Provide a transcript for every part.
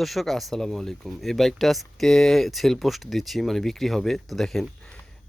দর্শক, আসসালামু আলাইকুম। এই বাইকটা আজকে সেল পোস্ট দিচ্ছি মানে বিক্রি হবে। তো দেখেন,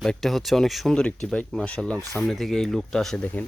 বাইকটা হচ্ছে অনেক সুন্দর একটি বাইক মার্শাল্লাহ সামনে থেকে এই লুকটা আসে, দেখেন।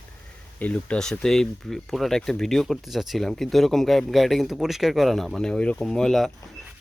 এই লুকটা আসে। তো এই পুরোটা একটা ভিডিও করতে চাচ্ছিলাম, কিন্তু এরকম গাড়ি গাড়িটা কিন্তু পরিষ্কার করা না। মানে ওই রকম ময়লা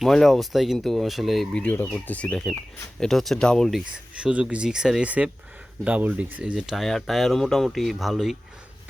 ময়লা অবস্থায় কিন্তু আসলে ভিডিওটা করতেছি, দেখেন। এটা হচ্ছে double disc Suzuki Gixxer SF double disc এই যে টায়ার, টায়ারও মোটামুটি ভালোই।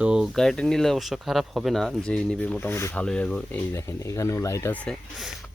তো গাড়িটা নিলে অবশ্য খারাপ হবে না যে নিবে মোটামুটি ভালোই হবে। এই দেখেন এখানেও লাইট আছে।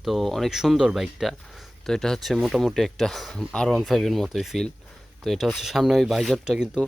তো অনেক সুন্দর বাইকটা তো এটা হচ্ছে মোটামুটি একটা আর ওয়ান ফাইভের মতোই ফিল তো এটা হচ্ছে সামনে ওই ভাইজারটা কিন্তু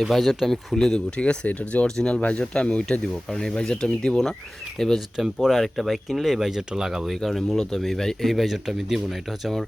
এই ভাইজারটা আমি খুলে দেবো ঠিক আছে? এটার যে অরিজিনাল ভাইজারটা আমি ওইটা দিব কারণ এই ভাইজারটা আমি দিব না। এই ভাইজারটা আমি পরে আরেকটা বাইক কিনলে এই ভাইজারটা লাগাবো। এই কারণে মূলত আমি এই এই ভাইজারটা আমি দিব না। এটা হচ্ছে আমার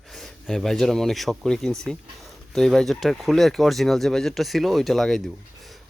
হ্যাঁ, ভাইজার আমি অনেক শখ করে কিনছি। তো এই ভাইজারটা খুলে আর কি অরিজিনাল যে ভাইজারটা ছিল ওইটা লাগাই দিব।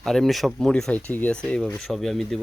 আর এমনি সব মডিফাই ঠিকই আছে এইভাবে সবই আমি দিব।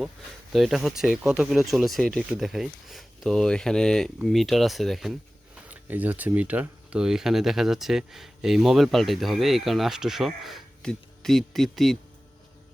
তো এটা হচ্ছে কত কিলো চলেছে এটা একটু দেখাই। তো এখানে মিটার আছে দেখেন, এই যে হচ্ছে মিটার। তো এখানে দেখা যাচ্ছে এই মোবাইল পাল্টাইতে হবে, এই কারণে আষ্টশো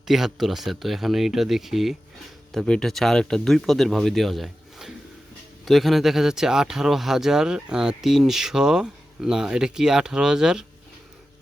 তিহাত্তর আছে। তো এখানে এটা দেখি, তারপর এটা হচ্ছে একটা দুই পদের ভাবে দেওয়া যায়। তো এখানে দেখা যাচ্ছে আঠারো হাজার তিনশো, না, এটা কি আঠারো হাজার?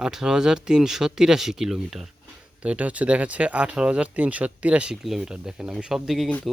আঠারো হাজার তিনশো তিরাশি কিলোমিটার। তো এটা হচ্ছে দেখাচ্ছে আঠারো হাজার তিনশো তিরাশি কিলোমিটার, দেখেন আমি সব দিকে কিন্তু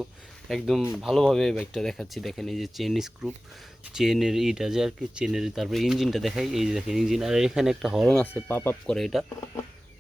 একদম ভালোভাবে বাইকটা দেখাচ্ছি। দেখেন এই যে চেন স্ক্রু চেনের ইটা যে আর কি চেনের তারপরে ইঞ্জিনটা দেখাই, এই যে দেখেন ইঞ্জিন আর এখানে একটা হরন আছে পাপ আপ করে এটা।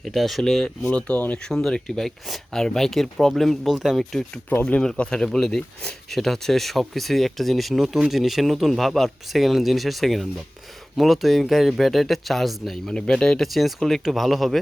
এটা আসলে মূলত অনেক সুন্দর একটি বাইক। আর বাইকের প্রবলেম বলতে আমি একটু একটু প্রবলেমের কথাটা বলে দিই। সেটা হচ্ছে সব কিছুই একটা জিনিস নতুন, জিনিসের নতুন ভাব আর সেকেন্ড হ্যান্ড জিনিসের সেকেন্ড হ্যান্ড ভাব। মূলত এই গাড়ির ব্যাটারিটা চার্জ নাই মানে ব্যাটারিটা চেঞ্জ করলে একটু ভালো হবে।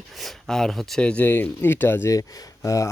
আর হচ্ছে যে ইটা যে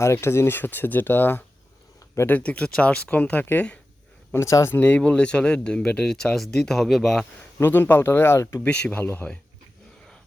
আরেকটা জিনিস হচ্ছে যেটা, ব্যাটারিতে একটু চার্জ কম থাকে মানে চার্জ নেই বললে চলে ব্যাটারি চার্জ দিতে হবে বা নতুন পাল্টালে আর একটু বেশি ভালো হয়।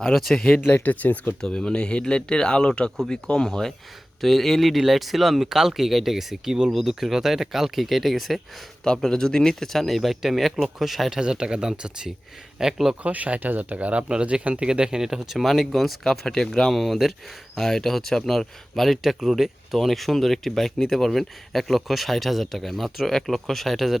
আর হচ্ছে হেডলাইটটা চেঞ্জ করতে হবে। মানে হেডলাইটের আলোটা খুবই কম হয়। তো এলইডি লাইট ছিল, আমি কালকেই কেটে গেছে। কি বলব দুঃখের কথা, এটা কালকেই কেটে গেছে। তো আপনারা যদি নিতে চান, এই বাইকটা আমি এক লক্ষ ষাট হাজার টাকা দাম চাচ্ছি। এক লক্ষ ষাট হাজার টাকা। আর আপনারা যেখান থেকে দেখেন, এটা হচ্ছে মানিকগঞ্জ কাফাটিয়া গ্রাম আমাদের। আর এটা হচ্ছে আপনার বালিরটেক রোডে। তো অনেক সুন্দর একটি বাইক নিতে পারবেন এক লক্ষ ষাট হাজার টাকায়। মাত্র এক লক্ষ ষাট হাজার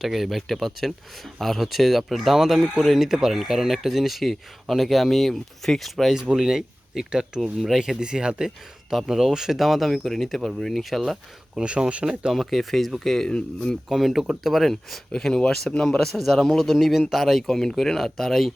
টাকায় এই বাইকটা পাচ্ছেন। আর হচ্ছে আপনার দামাদামি করে নিতে পারেন। কারণ একটা জিনিস কি, অনেকে আমি ফিক্সড প্রাইস বলি নাই। একটা একটু রেখে দিছি হাতে। তো আপনারা অবশ্যই দামাদামি করে নিতে পারবেন ইনশাল্লাহ, কোনো সমস্যা নেই। তো আমাকে ফেসবুকে কমেন্টও করতে পারেন। ওইখানে হোয়াটসঅ্যাপ নাম্বার আছে। যারা মূলত নেবেন, তারাই কমেন্ট করেন। আর তারাই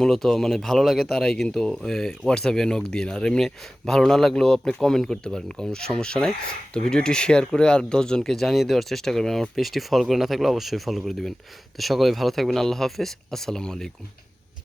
মূলত মানে ভালো লাগে, তারাই কিন্তু হোয়াটসঅ্যাপে নক দিন আর এমনি ভালো না লাগলেও আপনি কমেন্ট করতে পারেন, কোনো সমস্যা নাই। তো ভিডিওটি শেয়ার করে আর দশজনকে জানিয়ে দেওয়ার চেষ্টা করবেন। আমার পেজটি ফলো করে না থাকলে অবশ্যই ফলো করে দিবেন। তো সকলে ভালো থাকবেন। আল্লাহ হাফিজ। আসসালামু আলাইকুম।